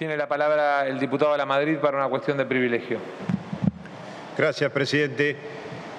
Tiene la palabra el diputado de la Madrid para una cuestión de privilegio. Gracias, presidente.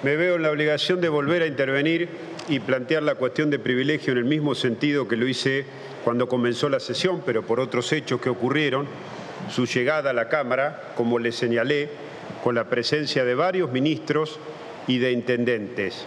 Me veo en la obligación de volver a intervenir y plantear la cuestión de privilegio en el mismo sentido que lo hice cuando comenzó la sesión, pero por otros hechos que ocurrieron, su llegada a la Cámara, como le señalé, con la presencia de varios ministros y de intendentes.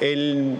En,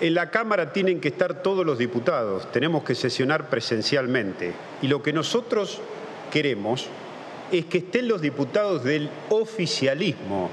en la Cámara tienen que estar todos los diputados, tenemos que sesionar presencialmente. Y lo que nosotros queremos es que estén los diputados del oficialismo.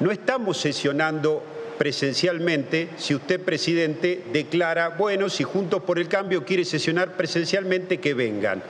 No estamos sesionando presencialmente si usted, presidente, declara, bueno, si Juntos por el Cambio quiere sesionar presencialmente, que vengan.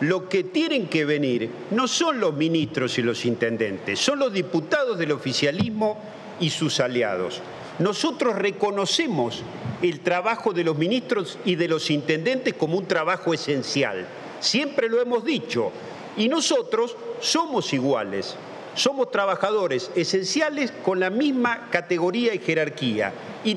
Lo que tienen que venir no son los ministros y los intendentes, son los diputados del oficialismo y sus aliados. Nosotros reconocemos el trabajo de los ministros y de los intendentes como un trabajo esencial. Siempre lo hemos dicho. Y nosotros somos iguales. Somos trabajadores esenciales con la misma categoría y jerarquía y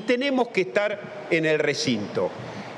tenemos que estar en el recinto.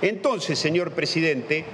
Entonces, señor presidente,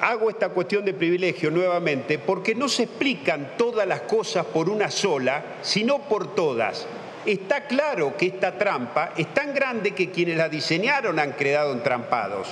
hago esta cuestión de privilegio nuevamente porque no se explican todas las cosas por una sola, sino por todas está claro que esta trampa es tan grande que quienes la diseñaron han quedado entrampados.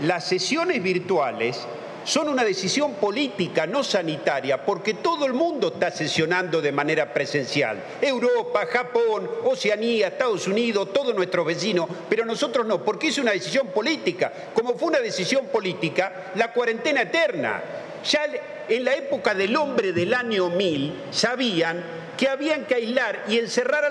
Las sesiones virtuales son una decisión política, no sanitaria, porque todo el mundo está sesionando de manera presencial. Europa, Japón, Oceanía, Estados Unidos, todos nuestros vecinos, pero nosotros no, porque es una decisión política, como fue una decisión política la cuarentena eterna. Ya en la época del hombre del año 1000 sabían que habían que aislar y encerrar a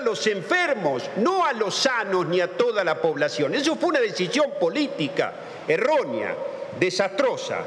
los enfermos, no a los sanos ni a toda la población. Eso fue una decisión política errónea, desastrosa.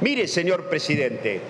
Mire, señor presidente,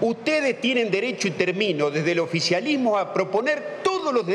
ustedes tienen derecho, y termino, desde el oficialismo a proponer todos los,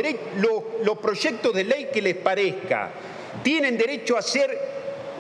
los proyectos de ley que les parezca. Tienen derecho a hacer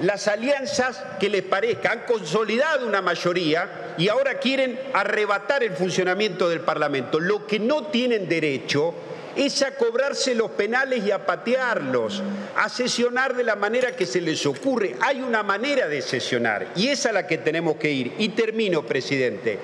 las alianzas que les parezca. Han consolidado una mayoría y ahora quieren arrebatar el funcionamiento del Parlamento. Lo que no tienen derecho es a cobrarse los penales y a patearlos, a sesionar de la manera que se les ocurre. Hay una manera de sesionar y es a la que tenemos que ir. Y termino, presidente.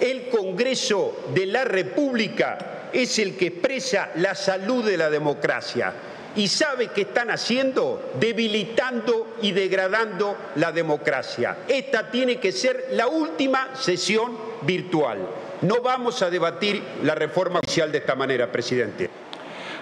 El Congreso de la República es el que expresa la salud de la democracia y sabe qué están haciendo debilitando y degradando la democracia. Esta tiene que ser la última sesión virtual. No vamos a debatir la reforma oficial de esta manera, presidente.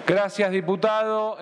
Gracias, diputado.